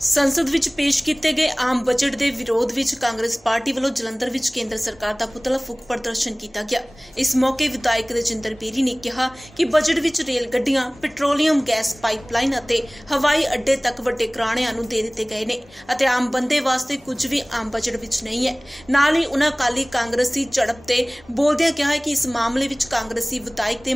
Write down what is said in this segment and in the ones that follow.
ਸੰਸਦ ਵਿੱਚ ਪੇਸ਼ ਕੀਤੇ ਗਏ ਆਮ ਬਜਟ ਦੇ ਵਿਰੋਧ ਵਿੱਚ ਕਾਂਗਰਸ ਪਾਰਟੀ ਵੱਲੋਂ ਜਲੰਧਰ ਵਿੱਚ ਕੇਂਦਰ ਸਰਕਾਰ ਦਾ ਪੁਤਲਾ ਫੂਕ ਪ੍ਰਦਰਸ਼ਨ ਕੀਤਾ ਗਿਆ। ਇਸ ਮੌਕੇ ਵਿਧਾਇਕ ਰਜਿੰਦਰ ਬੇਰੀ ਨੇ ਕਿਹਾ ਕਿ ਬਜਟ ਵਿੱਚ ਰੇਲ ਗੱਡੀਆਂ, ਪੈਟਰੋਲੀਅਮ, ਗੈਸ ਪਾਈਪਲਾਈਨ ਅਤੇ ਹਵਾਈ ਅੱਡੇ ਤੱਕ ਵੱਡੇ ਘਰਾਣਿਆਂ ਨੂੰ ਦੇ ਦਿੱਤੇ ਗਏ ਨੇ ਅਤੇ ਆਮ ਬੰਦੇ ਵਾਸਤੇ ਕੁਝ ਵੀ ਆਮ ਬਜਟ ਵਿੱਚ ਨਹੀਂ ਹੈ। ਨਾਲ ਹੀ ਉਹਨਾਂ ਅਕਾਲੀ ਕਾਂਗਰਸੀ ਝੜਪ ਤੇ ਬੋਲਦਿਆਂ ਕਿਹਾ ਕਿ ਇਸ ਮਾਮਲੇ ਵਿੱਚ ਕਾਂਗਰਸੀ ਵਿਧਾਇਕ ਤੇ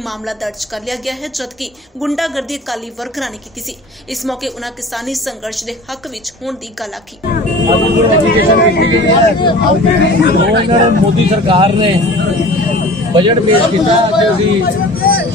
ਮਾਮਲਾ ਦਰਜ ਕਰ ਲਿਆ ਗਿਆ ਹੈ, ਜਦਕਿ ਗੁੰਡਾਗਰਦੀ ਅਕਾਲੀ ਵਰਕਰਾਂ ਨੇ ਕੀਤੀ ਸੀ। ਇਸ ਮੌਕੇ ਉਹਨਾਂ ਕਿਸਾਨੀ ਸੰਘਰਸ਼ ਦੇ ਹੱਕ ਵਿੱਚ ਹੋਣ ਦੀ ਗੱਲ ਆਖੀ। ਮੋਦੀ ਸਰਕਾਰ ਨੇ ਬਜਟ ਪੇਸ਼ ਕੀਤਾ ਅੱਜ ਅਸੀਂ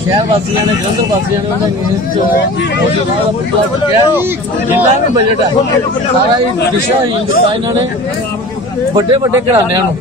ਸ਼ਹਿਰ ਵਾਸੀਆਂ ਨੇ ਜਲੰਧਰ ਵਾਸੀਆਂ ਨੇ ਉਹਨਾਂ ਨੇ ਮੋਦੀ ਸਰਕਾਰ ਦਾ ਪੁਤਲਾ ਫੂਕਿਆ ਜਿੰਨਾ ਵੀ ਬਜਟ ਹੈ ਸਾਰਾ ਹੀ ਦਿਸ਼ਾ ਹੀ ਇਹਨਾਂ ਨੇ। ਵੱਡੇ ਵੱਡੇ ਘਰਾਣਿਆਂ ਨੂੰ।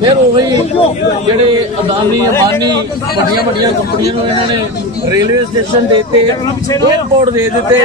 ਫਿਰ ਉਹੀ ਜਿਹੜੇ ਅਦਾਨੀ, ਅੰਬਾਨੀ, ਵੱਡੀਆਂ ਵੱਡੀਆਂ ਕੰਪਨੀਆਂ ਨੂੰ ਇਹਨਾਂ ਨੇ ਰੇਲਵੇ ਸਟੇਸ਼ਨ ਦਿੱਤੇ 에어ਪੋਰਟ ਦੇ ਦਿੱਤੇ।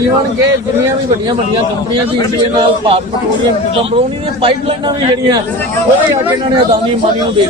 ਜੀਵਨ ਕੇ ਜਿੰਨੀਆਂ ਵੀ ਵੱਡੀਆਂ ਵੱਡੀਆਂ ਕੰਪਨੀਆਂ ਸੀ ਇੰਡੀਆ ਨਾਲ ਭਾਰਤ ਪੈਟਰੋਲੀਅਮ ਕੰਪਨੀ ਦੀਆਂ ਪਾਈਪਲਾਈਨਾਂ ਵੀ ਜਿਹੜੀਆਂ ਉਹ ਵੀ ਇਹਨਾਂ ਨੇ ਅਦਾਨੀ, ਅੰਬਾਨੀ ਨੂੰ ਦੇ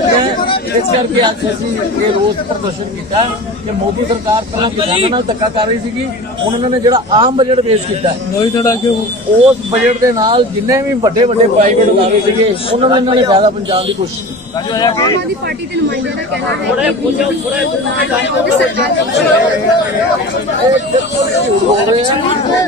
ਇਸ ਕਰਕੇ ਅੱਜ ਅਸੀਂ ਇਹ ਰੋਸ ਪ੍ਰਦਰਸ਼ਨ ਕੀਤਾ। ਕਿ ਮੋਦੀ ਸਰਕਾਰ ਪਹਿਲਾਂ ਕਿਸਾਨਾਂ ਨਾਲ ਧੱਕਾ ਕਰ ਰਹੀ ਸੀਗੀ ਹੁਣ ਉਹਨਾਂ ਨੇ ਜਿਹੜਾ ਆਮ ਬਜਟ ਪੇਸ਼ ਕੀਤਾ ਹੈ ਨੋਈ ਥੋੜਾ ਕਿ ਉਸ ਬਜਟ ਦੇ ਨਾਲ ਜਿੰਨੇ ਵੀ ਵੱਡੇ ਵੱਡੇ ਪ੍ਰਾਈਵੇਟ ਅਦਾਰੇ ਸੀਗੇ ਉਹਨਾਂ ਨੂੰ ਇਹਨਾਂ ਨੇ ਫਾਇਦਾ ਪਹੁੰਚਾਉਣ ਦੀ ਕੋਸ਼ਿਸ਼ ਕੀਤੀ ਆਮ ਆਦਮੀ ਪਾਰਟੀ ਦੇ ਨੁਮਾਇੰਦੇ ਦਾ ਕਹਿਣਾ ਹੈ ਕਿ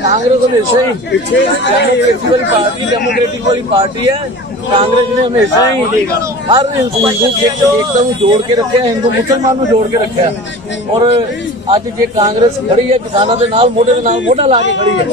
ਕਾਂਗਰਸ ਹਮੇਸ਼ਾ ਹੀ ਪਿੱਛੇ ਡੈਮੋਕ੍ਰੇਟਿਕ ਵਾਲੀ ਪਾਰਟੀ ਹੈ ਕਾਂਗਰਸ ਨੇ ਹਮੇਸ਼ਾ ਹੀ ਹਰ ਹਿੰਦੂ ਏਕਤਾ ਨੂੰ ਜੋੜ ਕੇ ਰੱਖਿਆ, ਹਿੰਦੂ ਮੁਸਲਮਾਨ ਨੂੰ ਜੋੜ ਕੇ ਰੱਖਿਆ। ਔਰ ਅੱਜ ਜੇ ਕਾਂਗਰਸ ਖੜੀ ਹੈ, ਕਿਸਾਨਾਂ ਦੇ ਨਾਲ, ਮੋਢੇ ਦੇ ਨਾਲ ਮੋਢਾ ਲਾ ਕੇ ਖੜੀ ਹੈ,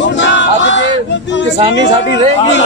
ਅੱਜ ਜੇ ਕਿਸਾਨੀ ਸਾਡੀ ਰਹੇਗੀ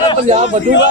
ਤਾਂ ਪੰਜਾਬ ਬਚੂਗਾ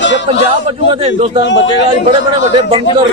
ਜੇ ਪੰਜਾਬ ਬਚੂਗਾ ਤੇ ਹਿੰਦੁਸਤਾਨ ਬਚੇਗਾ। ਅੱਜ ਬੜੇ ਬੜੇ ਵੱਡੇ ਬੰਕਰ,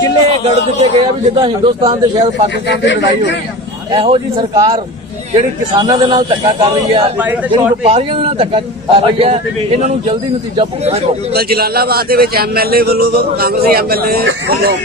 ਕਿਲੇ ਗੜ ਦਿੱਤੇ ਗਏ ਆ ਵੀ ਜਿੱਦਾਂ ਹਿੰਦੁਸਤਾਨ ਦੇ ਸ਼ਾਇਦ ਪਾਕਿਸਤਾਨ ਦੀ ਲੜਾਈ ਹੋ ਗਈ ਇਹੋ ਜੀ ਸਰਕਾਰ ਜਿਹੜੀ ਕਿਸਾਨਾਂ ਦੇ ਨਾਲ ਧੱਕਾ ਕਰ ਰਹੀ ਹੈ ਜਿਹੜੀ ਵਪਾਰੀਆਂ ਦੇ ਨਾਲ ਧੱਕਾ ਕਰ ਰਹੀ ਹੈ ਇਹਨਾਂ ਨੂੰ ਜਲਦੀ ਨਤੀਜਾ ਭੁਗਤਣਾ ਪਊਗਾ ਕੱਲ ਜਲਾਲਾਬਾਦ ਦੇ ਵਿੱਚ ਐਮਐਲਏ ਵੱਲੋਂ ਕਾਂਗਰਸੀ ਐਮਐਲਏ ਵੱਲੋਂ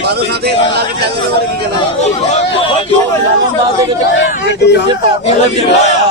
ਬਾਦਲ ਸਾਹਿਬ ਦੇ ਹਮਲਾ ਕੀਤਾ ਉਹਦੇ ਬਾਰੇ ਕੀ ਕਹਿਣਾ ਹੈ ਇਸਲਾਮਾਬਾਦ ਦੇ ਵਿੱਚ ਦੂਜੇ ਪਾਰਟੀਆਂ ਦੇ ਵੀ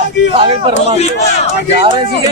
ਕਾਗਜ਼ ਭਰਨ ਵਾਸਤੇ ਜਾ ਰਹੇ ਸੀਗੇ।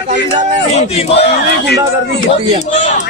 ਅਕਾਲੀ ਦਲ ਨੇ ਵੀ ਪੂਰੀ ਗੁੰਡਾਗਰਦੀ ਕੀਤੀ ਹੈ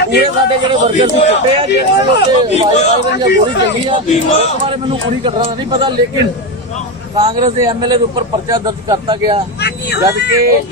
ਪੂਰੇ ਸਾਡੇ ਜਿਹੜੇ ਵਰਕਰ ਸੀ ਚੁੱਟੇ ਆ ਜਿਹੜੇ ਉੱਤੇ ਵਾਈਫਾਈ ਜਾਂ ਗੋਲੀ ਚੱਲੀ ਆ। ਉਸ ਬਾਰੇ ਮੈਨੂੰ ਪੂਰੀ ਘਟਨਾ ਦਾ ਨਹੀਂ ਪਤਾ ਲੇਕਿਨ ਕਾਂਗਰਸ ਦੇ ਐਮਐਲਏ ਦੇ ਉੱਪਰ ਪਰਚਾ ਦਰਜ ਕਰਤਾ ਗਿਆ। ਜਦ ਕਿ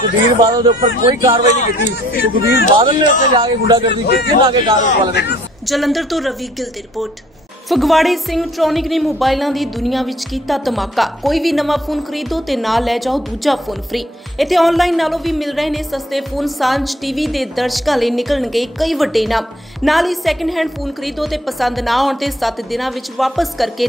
ਸੁਖਬੀਰ ਬਾਦਲ ਦੇ ਉੱਪਰ ਕੋਈ ਕਾਰਵਾਈ ਨਹੀਂ ਕੀਤੀ। ਸੁਖਬੀਰ ਬਾਦਲ ਨੇ ਉੱਥੇ ਜਾ ਕੇ ਗੁੰਡਾਗਰਦੀ ਕੀਤੀ ਨਾ ਕਿ ਕਾਂਗਰਸ ਵਾਲਿਆਂ ਨੇ ਜਲੰਧਰ ਤੋਂ ਰਵੀ ਗਿੱਲ ਦੀ ਰਿਪੋਰਟ। ਫਗਵਾੜੇ ਸਿੰਗਟ੍ਰੋਨਿਕ ਨੇ ਮੋਬਾਈਲਾਂ ਦੀ ਦੁਨੀਆ ਵਿੱਚ ਕੀਤਾ ਧਮਾਕਾ। ਕੋਈ ਵੀ ਨਵਾਂ ਫੋਨ ਖਰੀਦੋ ਤੇ ਨਾਲ ਲੈ ਜਾਓ ਦੂਜਾ ਫੋਨ ਫ੍ਰੀ ਇੱਥੇ ਆਨਲਾਈਨ ਨਾਲੋਂ ਵੀ ਮਿਲ ਰਹੇ ਨੇ ਸਸਤੇ ਫੋਨ ਸਾਂਝ ਟੀਵੀ ਦੇ ਦਰਸ਼ਕਾਂ ਲਈ ਨਿਕਲਣਗੇ ਕਈ ਵੱਡੇ ਇਨਾਮ। ਨਾਲ ਹੀ ਸੈਕੰਡ ਹੈਂਡ ਫੋਨ ਖਰੀਦੋ ਤੇ ਪਸੰਦ ਨਾ ਆਉਣ ਤੇ 7 ਦਿਨਾਂ ਵਿੱਚ ਵਾਪਸ ਕਰਕੇ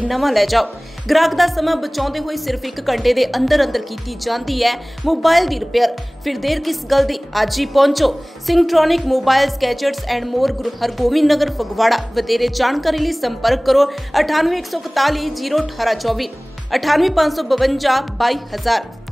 ਨਵਾਂ ਲੈ ਜਾਓ। ਗ੍ਰਾਹਕ ਦਾ ਸਮਾਂ ਬਚਾਉਂਦੇ ਹੋਏ ਸਿਰਫ 1 ਘੰਟੇ ਦੇ ਅੰਦਰ ਅੰਦਰ ਕੀਤੀ ਜਾਂਦੀ ਹੈ ਮੋਬਾਈਲ ਦੀ ਰਿਪੇਅਰ। ਫਿਰ ਦੇਰ ਕਿਸ ਗੱਲ ਦੀ ਅੱਜ ਹੀ ਪਹੁੰਚੋ। Singtronic mobile Skechers and more Guru Hargobind Nagar, Phagwara. ਵਧੇਰੇ ਜਾਣਕਾਰੀ ਲਈ ਸੰਪਰਕ ਕਰੋ 9814 01824 98552 22000